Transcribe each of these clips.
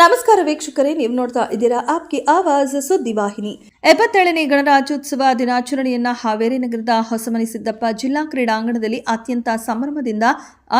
ನಮಸ್ಕಾರ ವೀಕ್ಷಕರೇ, ನೀವು ನೋಡ್ತಾ ಇದ್ದೀರಾ ಆಪ್ಗೆ ಆವಾಜ್ ಸುದ್ದಿವಾಹಿನಿ ಎಪ್ಪತ್ತೇಳನೇ ಗಣರಾಜ್ಯೋತ್ಸವ ದಿನಾಚರಣೆಯನ್ನ ಹಾವೇರಿ ನಗರದ ಹೊಸಮನಿ ಸಿದ್ದಪ್ಪ ಜಿಲ್ಲಾ ಕ್ರೀಡಾಂಗಣದಲ್ಲಿ ಅತ್ಯಂತ ಸಂಭ್ರಮದಿಂದ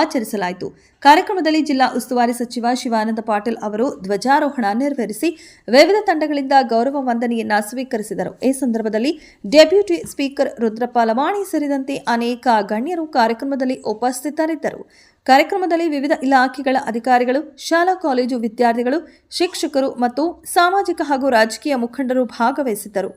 ಆಚರಿಸಲಾಯಿತು. ಕಾರ್ಯಕ್ರಮದಲ್ಲಿ ಜಿಲ್ಲಾ ಉಸ್ತುವಾರಿ ಸಚಿವ ಶಿವಾನಂದ ಪಾಟೀಲ್ ಅವರು ಧ್ವಜಾರೋಹಣ ನೆರವೇರಿಸಿ ವಿವಿಧ ತಂಡಗಳಿಂದ ಗೌರವ ವಂದನೆಯನ್ನ ಸ್ವೀಕರಿಸಿದರು. ಈ ಸಂದರ್ಭದಲ್ಲಿ ಡೆಪ್ಯೂಟಿ ಸ್ಪೀಕರ್ ರುದ್ರಪ್ಪ ಲಮಾಣಿ ಸೇರಿದಂತೆ ಅನೇಕ ಗಣ್ಯರು ಕಾರ್ಯಕ್ರಮದಲ್ಲಿ ಉಪಸ್ಥಿತರಿದ್ದರು. ಕಾರ್ಯಕ್ರಮದಲ್ಲಿ ವಿವಿಧ ಇಲಾಖೆಗಳ ಅಧಿಕಾರಿಗಳು, ಶಾಲಾ, ಕಾಲೇಜು ವಿದ್ಯಾರ್ಥಿಗಳು, ಶಿಕ್ಷಕರು ಮತ್ತು ಸಾಮಾಜಿಕ ಹಾಗೂ ರಾಜಕೀಯ ಮುಖಂಡರು ಭಾಗವಹಿಸಿದ್ದರು.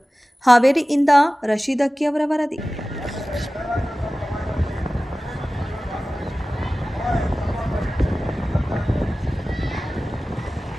ಹಾವೇರಿಯಿಂದ ರಶೀದಕ್ಕಿ ಅವರ ವರದಿ.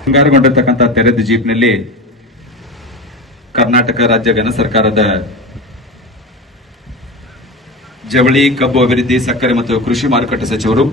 ಶೃಂಗಾರಗೊಂಡಿರ್ತಕ್ಕಂಥ ತೆರೆದ ಜೀಪ್ನಲ್ಲಿ ಕರ್ನಾಟಕ ರಾಜ್ಯ ಘನ ಸರ್ಕಾರದ ಜವಳಿ, ಕಬ್ಬು ಅಭಿವೃದ್ಧಿ, ಸಕ್ಕರೆ ಮತ್ತು ಕೃಷಿ ಮಾರುಕಟ್ಟೆ ಸಚಿವರು,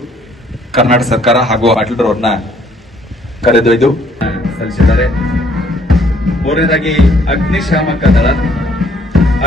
ಕರ್ನಾಟಕ ಸರ್ಕಾರ ಹಾಗೂ ಪಾಟೀಲ್ರವ್ರನ್ನ ಕರೆದೊಯ್ದು ಸಲ್ಲಿಸಿದ್ದಾರೆ. ಮೂರನೇದಾಗಿ, ಅಗ್ನಿಶಾಮಕ ದಳ.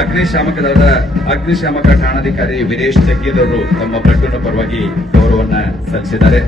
ಅಗ್ನಿಶಾಮಕ ದಳದ ಅಗ್ನಿಶಾಮಕ ಠಾಣಾಧಿಕಾರಿ ವೀರೇಶ್ ಜಗ್ಗೀರವರು ತಮ್ಮ ಪ್ರಕರಣ ಪರವಾಗಿ ಗೌರವವನ್ನ ಸಲ್ಲಿಸಿದ್ದಾರೆ.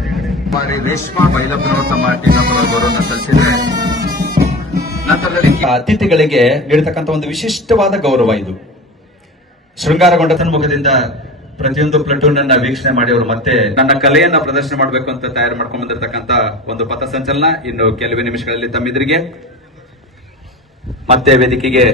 ಬಾರಿ ರೇಷ್ಮಾ ಬೈಲಪ್ಪನವರು ತಮ್ಮ ಟೀಮ್ನ ಪರ ಗೌರವವನ್ನು ಸಲ್ಲಿಸಿದ್ರೆ ನಂತರದಲ್ಲಿ ಅತಿಥಿಗಳಿಗೆ ನೀಡತಕ್ಕಂಥ ಒಂದು ವಿಶಿಷ್ಟವಾದ ಗೌರವ ಇದು. ಶೃಂಗಾರಗೊಂಡ ಮುಖದಿಂದ ಪ್ರತಿಯೊಂದು ಪ್ಲಟೂನ್ ಅನ್ನ ವೀಕ್ಷಣೆ ಮಾಡಿ ಅವರು ಮತ್ತೆ ನನ್ನ ಕಲೆಯನ್ನ ಪ್ರದರ್ಶನ ಮಾಡಬೇಕು ಅಂತ ತಯಾರು ಮಾಡ್ಕೊಂಡ್ ಬಂದಿರತಕ್ಕಂತ ಒಂದು ಪಥಸಂಚಲನ ಇನ್ನು ಕೆಲವೇ ನಿಮಿಷಗಳಲ್ಲಿ ತಮ್ಮಿದ್ರಿಗೆ. ಮತ್ತೆ ವೇದಿಕೆಗೆ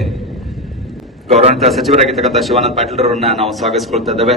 ಗೌರವಾನ್ವಿತ ಸಚಿವರಾಗಿರ್ತಕ್ಕಂಥ ಶಿವಾನಂದ ಪಾಟೀಲ್ ಅವರನ್ನ ನಾವು ಸ್ವಾಗತಿಸಿಕೊಳ್ತಾ ಇದ್ದೇವೆ.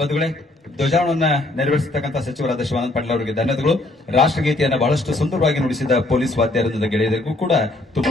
ಬಂಧುಗಳೇ ಧ್ವಜಾರೋಹಣ ನೆರವೇರಿಸತಕ್ಕಂಥ ಸಚಿವರಾದ ಶಿವಾನಂದ ಪಾಟೀಲ್ ಅವರಿಗೆ ಧನ್ಯವಾದಗಳು. ರಾಷ್ಟ್ರಗೀತೆಯನ್ನು ಬಹಳಷ್ಟು ಸುಂದರವಾಗಿ ನುಡಿಸಿದ ಪೊಲೀಸ್ ವಾದ್ಯರಂದ ಗೆಳೆಯರಿಗೂ ಕೂಡ ತುಂಬ